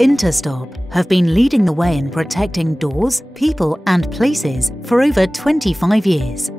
Intastop have been leading the way in protecting doors, people and places for over 25 years.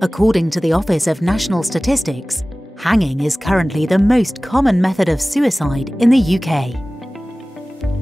According to the Office of National Statistics, hanging is currently the most common method of suicide in the UK.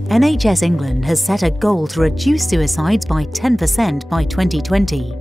NHS England has set a goal to reduce suicides by 10% by 2020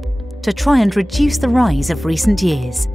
to try and reduce the rise of recent years.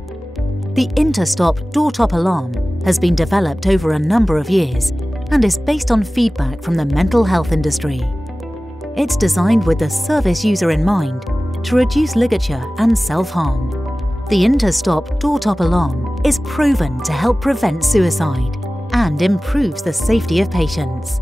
The Intastop door top alarm has been developed over a number of years and is based on feedback from the mental health industry. It's designed with the service user in mind to reduce ligature and self-harm. The Intastop door top alarm is proven to help prevent suicide and improves the safety of patients.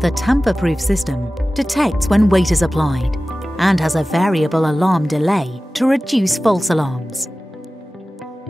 The tamper-proof system detects when weight is applied and has a variable alarm delay to reduce false alarms.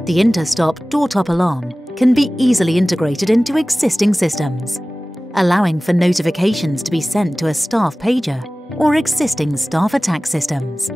The Intastop door top alarm can be easily integrated into existing systems, allowing for notifications to be sent to a staff pager or existing staff attack systems.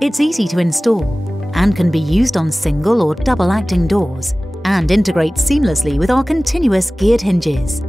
It's easy to install and can be used on single or double acting doors and integrates seamlessly with our continuous geared hinges.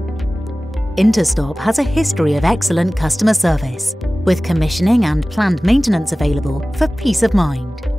Intastop has a history of excellent customer service, with commissioning and planned maintenance available for peace of mind.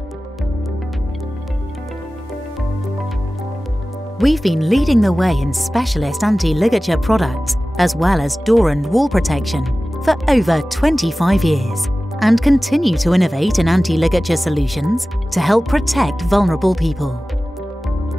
We've been leading the way in specialist anti-ligature products as well as door and wall protection for over 25 years and continue to innovate in anti-ligature solutions to help protect vulnerable people.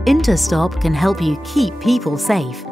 Intastop can help you keep people safe.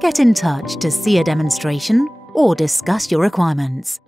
Get in touch to see a demonstration or discuss your requirements.